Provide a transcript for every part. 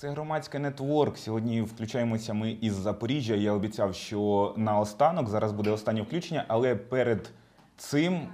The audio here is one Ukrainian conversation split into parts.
Це громадський нетворк. Сьогодні включаємося ми із Запоріжжя. Я обіцяв, що на останок зараз буде останнє включення, але перед цим.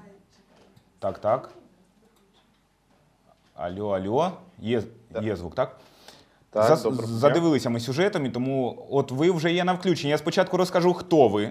Так, так. Алло, алло. Є, є звук, так? Так, доброго задивилися ми сюжетом, і тому от ви вже є на включенні. Я спочатку розкажу, хто ви,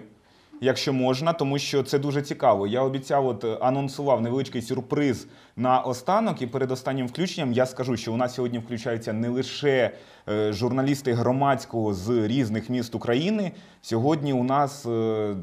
якщо можна, тому що це дуже цікаво. Я обіцяв, от е, анонсував невеличкий сюрприз на останок, і перед останнім включенням я скажу, що у нас сьогодні включаються не лише е, журналісти громадського з різних міст України. Сьогодні у нас, е,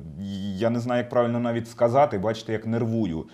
я не знаю, як правильно навіть сказати, бачите, як нервую.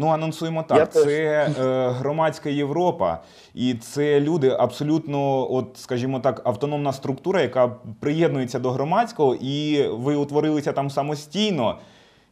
Ну, анонсуємо так. Я Це е, громадська Європа, і це люди абсолютно, от скажімо так, автономна структура, яка приєднується до громадського, і ви утворилися там самостійно.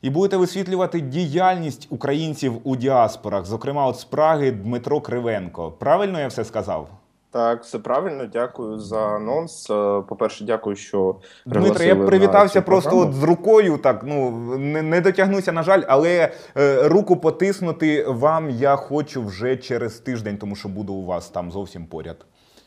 І будете висвітлювати діяльність українців у діаспорах, зокрема, от з Праги Дмитро Кривенко. Правильно я все сказав? Так, все правильно. Дякую за анонс. Е, По-перше, дякую, що Дмитро, я привітався просто от з рукою. Так ну не, не дотягнуся, на жаль, але е, руку потиснути вам я хочу вже через тиждень, тому що буду у вас там зовсім поряд.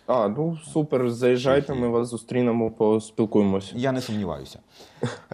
А, ну супер, заїжджайте, ми вас зустрінемо, поспілкуємося. Я не сумніваюся.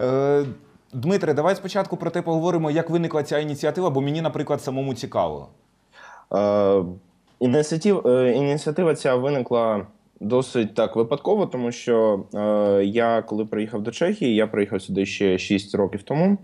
Е, Дмитре, давай спочатку про те поговоримо, як виникла ця ініціатива, бо мені, наприклад, самому цікаво. Е, ініціатив, е, ініціатива ця виникла досить так випадково, тому що е, я, коли приїхав до Чехії, я приїхав сюди ще 6 років тому. Е,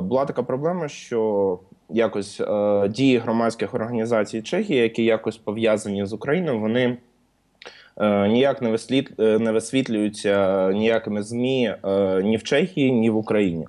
була така проблема, що якось е, дії громадських організацій Чехії, які якось пов'язані з Україною, вони. е, Ніяк не висвіт... е, не висвітлюються ніякими ЗМІ ні в Чехії, ні в Україні.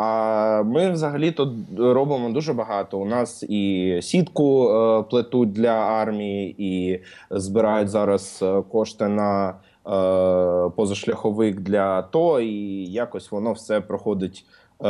А ми взагалі тут робимо дуже багато. У нас і сітку е, плетуть для армії, і збирають зараз е, кошти на е, позашляховик для АТО, і якось воно все проходить. е,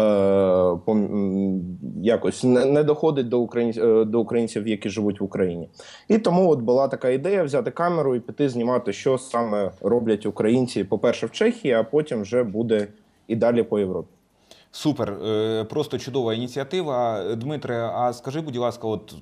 по- Якось не, не доходить до українців, до українців, які живуть в Україні. І тому от була така ідея взяти камеру і піти знімати, що саме роблять українці, по-перше, в Чехії, а потім вже буде і далі по Європі. Супер, е, просто чудова ініціатива. Дмитре, а скажи, будь ласка, от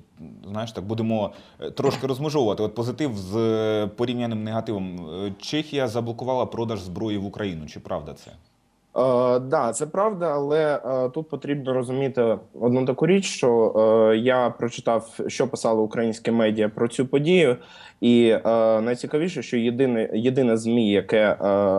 знаєш, так будемо е, трошки розмежовувати. От позитив з е, порівняним негативом. Чехія заблокувала продаж зброї в Україну. Чи правда це? Е, да, це правда, але е, тут потрібно розуміти одну таку річ, що е, я прочитав, що писали українські медіа про цю подію, і е, найцікавіше, що єдине єдине змі, яке е,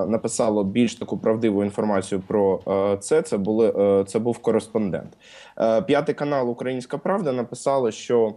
написало більш таку правдиву інформацію про е, це, це були е, це був кореспондент. Е, П'ятий канал Українська Правда написали, що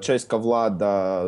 чеська влада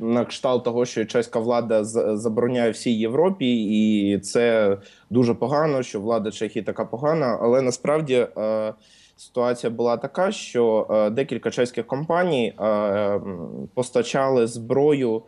на кшталт того, що чеська влада забороняє всій Європі, і це дуже погано, що влада Чехії така погана. Але насправді е, ситуація була така, що е, декілька чеських компаній е, постачали зброю е,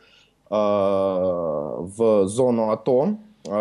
в зону АТО. Е,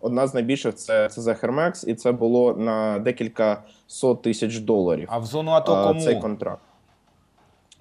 Одна з найбільших це це Hermex, і це було на декілька сот тисяч доларів. А в зону АТО е, кому? цей контракт.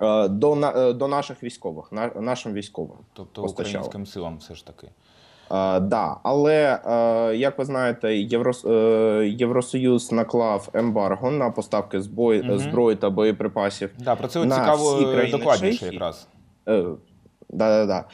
Е, До, е, до наших військових, на, нашим військовим. Тобто постачало. українським силам все ж таки. Е, да, але е, як ви знаєте, Євро, е, Євросоюз наклав ембарго на поставки зброї, Мгм. зброї та боєприпасів. Да, про це На цікаво всі країни докладніше Чехії. якраз. Да, да, да.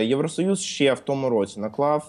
Євросоюз ще в тому році наклав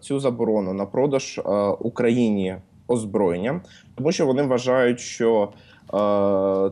цю заборону на продаж Україні озброєння, тому що вони вважають, що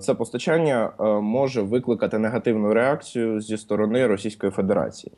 це постачання е, може викликати негативну реакцію зі сторони Російської Федерації.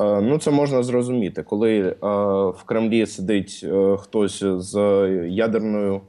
Е, Ну, це можна зрозуміти, коли е, в Кремлі сидить е, хтось з ядерною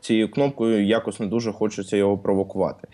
цією кнопкою, якось не дуже хочеться його провокувати.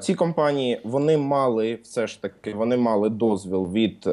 Ці компанії вони мали все ж таки вони мали дозвіл від, е,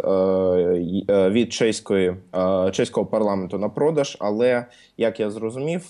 е, від чеської, е, чеського парламенту на продаж, але як я зрозумів,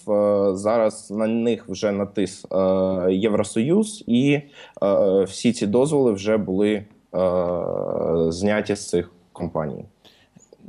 зараз на них вже натис Євросоюз, і всі ці дозволи вже були зняті з цих компаній.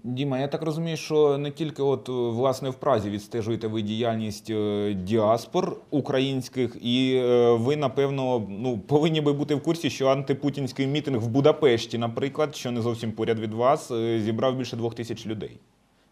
Діма, я так розумію, що не тільки от е, власне в Празі відстежуєте ви діяльність е, діаспор українських, і е, ви напевно ну повинні би бути в курсі, що антипутінський мітинг в Будапешті, наприклад, що не зовсім поряд від вас, зібрав більше двох тисяч людей.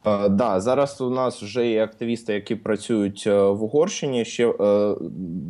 Е, да, зараз у нас вже є активісти, які працюють в Угорщині. Ще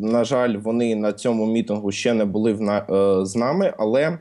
на жаль, вони на цьому мітингу ще не були з нами, але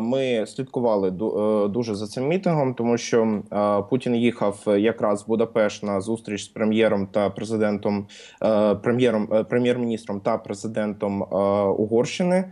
ми слідкували е, дуже за цим мітингом, тому що е, Путін їхав якраз в Будапешт на зустріч з прем'єром та президентом, е, прем'єром, е, прем'єр-міністром та президентом е, Угорщини.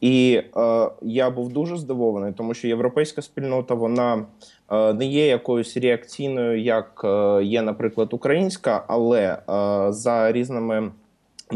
І е, я був дуже здивований, тому що європейська спільнота вона е, не є якоюсь реакційною, як е, є, наприклад, українська, але е, за різними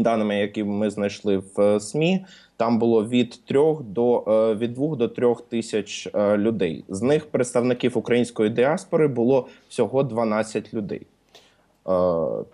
даними, які ми знайшли в е, СМІ, там було від трьох до е, від двох до трьох тисяч е, людей. З них представників української діаспори було всього 12 людей.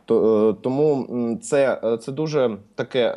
То- Тому це, це дуже таке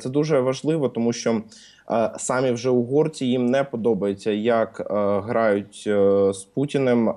це дуже важливо, тому що самі вже угорці їм не подобається, як грають з Путіним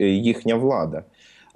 їхня влада.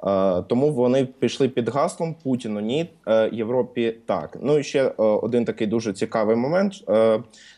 Е, Тому вони пішли під гаслом Путіну ні, е, Європі так. Ну і ще е, один такий дуже цікавий момент.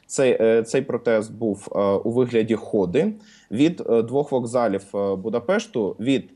Цей, цей протест був у вигляді ходи від двох вокзалів Будапешту від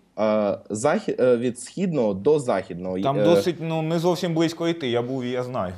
захід від східного до західного. Там досить ну не зовсім близько йти. Я був і я знаю.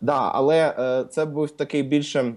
Да, але це був такий більше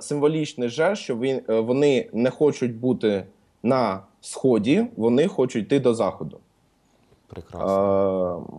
символічний жест, що він, вони не хочуть бути на сході, вони хочуть йти до заходу. Е,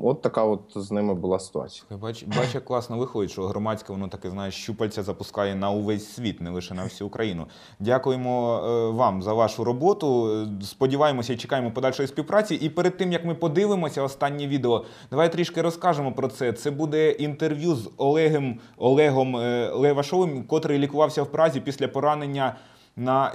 от така от з ними була ситуація. Бач, бач, як класно виходить, що громадське воно таке знаєш, щупальця запускає на увесь світ, не лише на всю Україну. Дякуємо е, вам за вашу роботу. Сподіваємося і чекаємо подальшої співпраці. І перед тим як ми подивимося останнє відео, давай трішки розкажемо про це. Це буде інтерв'ю з Олегом Олегом Левашовим, котрий лікувався в Празі після поранення на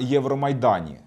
Євромайдані.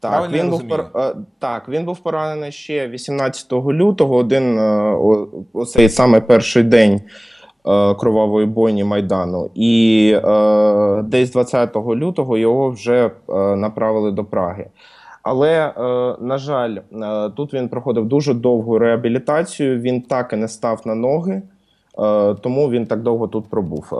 Так, Правильно він був пор- е, так, він був поранений ще 18 лютого. Один е, оцей саме перший день е, кровавої бойні майдану, і десь 20 лютого його вже направили до Праги. Але на жаль, тут він проходив дуже довгу реабілітацію. Він так і не став на ноги. Тому він так довго тут пробув.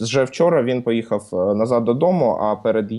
Вже вчора він поїхав назад додому. А перед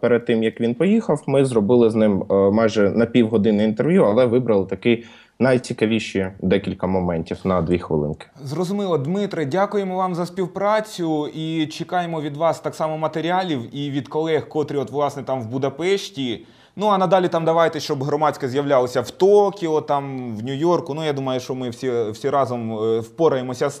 перед тим як він поїхав, ми зробили з ним е, майже на півгодини інтерв'ю, але вибрали такий найцікавіші декілька моментів на дві хвилинки. Зрозуміло, Дмитре, дякуємо вам за співпрацю і чекаємо від вас так само матеріалів і від колег, котрі от власне там в Будапешті. Ну а надалі там давайте, щоб громадське з'являлося в Токіо, там в Нью-Йорку. Ну я думаю, що ми всі, всі разом е, впораємося з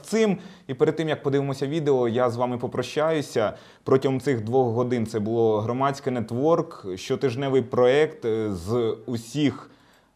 цим. І перед тим як подивимося відео, я з вами попрощаюся. Протягом цих двох годин це було громадське нетворк, щотижневий проект е, з усіх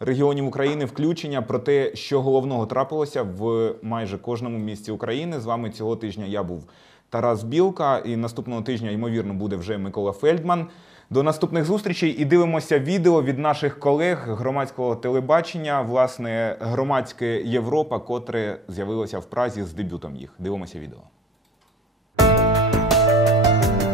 регіонів України включення про те, що головного трапилося в майже кожному місті України. З вами цього тижня я був Тарас Білка, і наступного тижня, ймовірно, буде вже Микола Фельдман. До наступних зустрічей і дивимося відео від наших колег громадського телебачення, власне, громадське Європа, котре з'явилося в Празі з дебютом їх. Дивимося відео.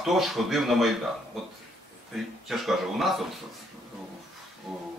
Хто ж ходив на Майдан? От я ж кажу, у нас от, в- в-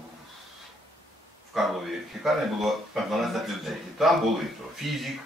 в Карлові лікарні було 12 людей. І там були то, фізик,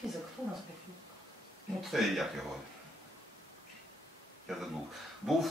Фізик, хто у нас був фізик? ну це як його. Я забув. Був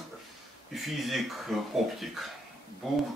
фізик, оптик, був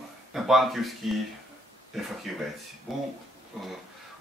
банківський фахівець, був е,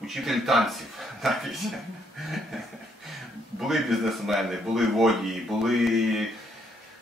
учитель танців навіть. Були бізнесмени, були водії, були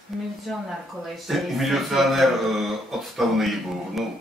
Міліціонер колись. Міліціонер е, отставний був. Ну,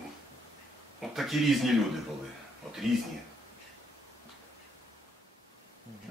от такі різні люди були. От різні.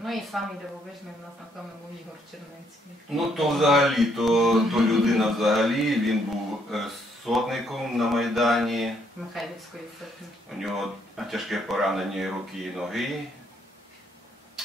Ну і самий дивовижний в нас, напевно, був Ігор Чернецький. Ну, то взагалі, то, то людина взагалі, він був е, сотником на Майдані. Михайлівської сотні. У нього тяжке поранення руки і ноги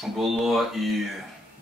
було. І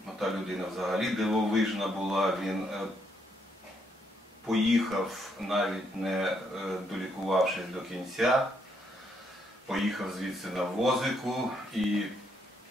ну, та людина взагалі дивовижна була. Він е, поїхав, навіть не е, долікувавшись до кінця, поїхав звідси на возику і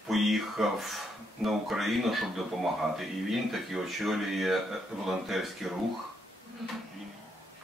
поїхав на Україну, щоб допомагати. І він таки очолює е, волонтерський рух.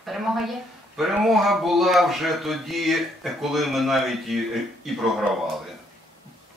Перемога є? Перемога була вже тоді, коли ми навіть і, і програвали.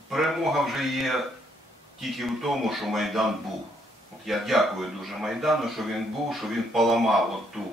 Перемога вже є тільки в тому, що Майдан був. От я дякую дуже Майдану, що він був, що він поламав от ту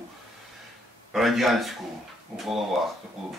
радянську у головах таку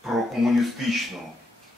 прокомуністичну.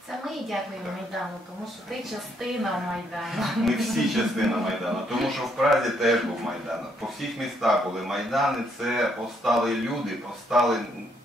Це ми дякуємо Майдану, тому що ти частина Майдану. Ми всі частина Майдану, тому що в Празі теж був Майдан. По всіх містах були Майдани, це повстали люди, повстали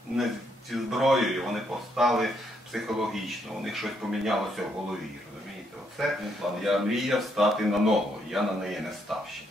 не зі зброєю, вони повстали психологічно, у них щось помінялося в голові. Розумієте? Оце. Я мріяв стати на ногу, я на неї не став ще.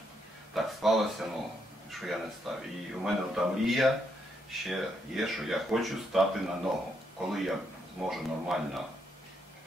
Так склалося, ну, що я не став. І у мене та мрія ще є, що я хочу стати на ногу. Коли я зможу нормально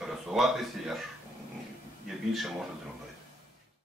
пересуватися, я ж м, я більше можу.